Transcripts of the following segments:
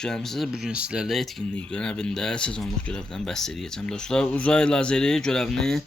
Gəlmisiniz. Bu gün sizlərlə etkinlik görevində sezonluq görevdən bəhs edəcəm dostlar. Uzay lazeri görevini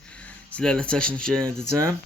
sizlərlə çəkin edəcəm.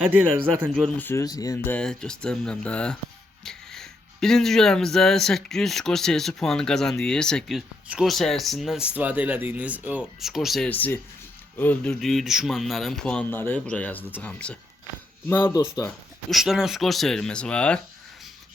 Hədiyyələri zaten görmüsünüz. Yenə də göstərmirəm daha. Birinci görevimizdə 800 skor serisi puanı qazandıyır. 800 skor serisindən istifadə elədiyiniz o skor serisi öldürdüyü düşmanların puanları buraya yazılacaq hamısı. Deməli dostlar, 3 dənə skor serimiz var.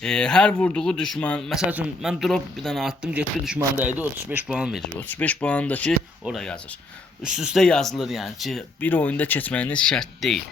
E, hər vurduğu düşman, üçün mən drop bir dənə atdım, getdi düşman dəydi, 35 puan verir. 35 puandakı ora yazır. Üst-üstə yazılır yəni ki, bir oyunda keçməyiniz şərt deyil.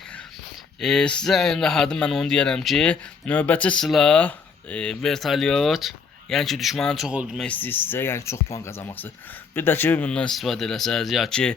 E, sizə ən rahatı mən onu deyərəm ki, növbəti silah e, vertolyot, yəni ki, düşmanı çox öldürmək istəyirsinizsə, yəni çox puan qazanmaq. Bir də ki, bundan istifadə eləsəz, ya ki,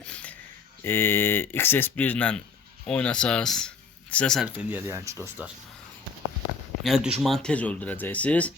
e, XS1 ilə oynasaz, sizə sərf eləyər yəni ki, dostlar. Yəni düşmanı tez öldürəcəksiniz.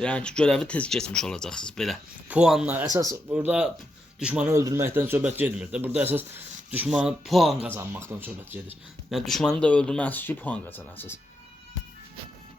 Yəni ki, görəvi tez keçmiş olacaqsınız belə. Puanlar əsas burada düşmanı öldürməkdən söhbət getmir də. Burada əsas düşmanı puan qazanmaqdan söhbət gedir. Yəni düşmanı da öldürməlisiniz ki, puan qazanasınız.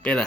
Belə.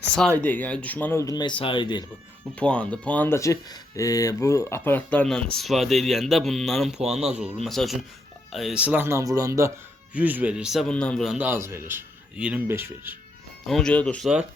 Say deyil, yəni düşmanı öldürmək sayı deyil bu. Bu puandır. Puan da ki, e, bu aparatlarla istifadə edəndə bunların puanı az olur. Məsəl üçün e, silahla vuranda 100 verirsə, bundan vuranda az verir. 25 verir. Ona görə dostlar,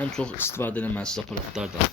ən çox istifadə etməlisiniz aparatlardan.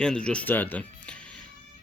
Yenə də göstərdim.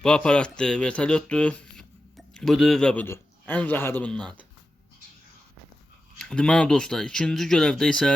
Bu aparatdır, vertolyotdur. Budur və budur. Ən rahatı bunlardır. Deməli dostlar, ikinci görevdə isə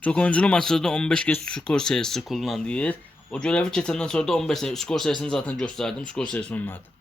çox oyunculu maçlarda 15 kez skor serisi kullanılır. O görevi keçəndən sonra da 15 seri- skor serisini zaten gösterdim. Skor serisi onlardır.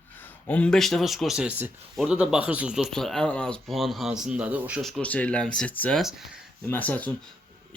15 dəfə skor serisi. Orada da baxırsınız dostlar, ən az puan hansındadır. O skor serilərini seçəcəz. Məsəl üçün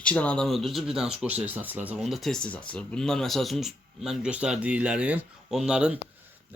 2 dənə adam öldürücü, bir dənə skor serisi açılacaq. Onda tez-tez açılır. Bunlar üçün mən göstərdiklərim onların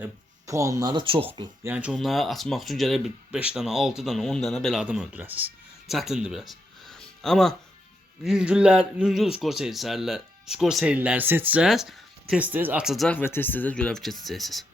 e, puanları çoxdur. Yəni ki, onları açmaq üçün gərək bir 5 dənə, 6 dənə, 10 dənə belə adam öldürəsiniz. Çətindir biraz. Amma yüngüllər, yüngül skor serilərlə skor seriləri seçsəz, tez-tez açacaq və tez-tez də görev keçəcəksiniz.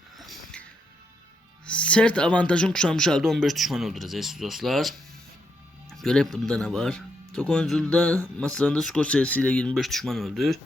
Sert avantajın kuşanmış halde 15 düşman öldüreceksiniz dostlar. Görev bunda ne var? Çok oyunculda maçlarında skor serisiyle 25 düşman öldür.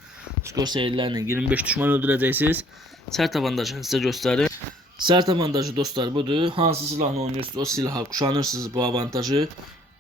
Skor serilerle 25 düşman öldüreceksiniz. Sert avantajını size göstereyim. Sert avantajı dostlar budur. Hansı silahla oynuyorsunuz o silaha kuşanırsınız bu avantajı.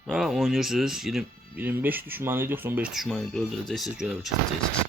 Ve oynuyorsunuz 20, 25 düşmanı yoksa 15 düşmanı öldüreceksiniz görevi çekeceksiniz.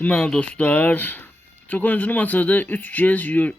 Deməli dostlar, çok oyunculu maçlarda 3 kez yör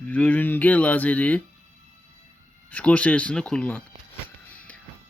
yörünge lazeri skor serisini kullan.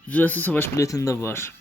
Ücretsiz savaş biletinde var.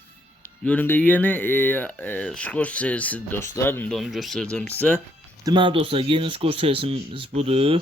Yörünge yeni e, e, skor serisi dostlar. Şimdi onu göstereceğim size. Deməli dostlar, yeni skor serisimiz budur.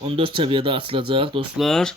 14 seviyede açılacaq dostlar.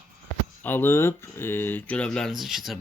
Alıp e, görevlərinizi keçə.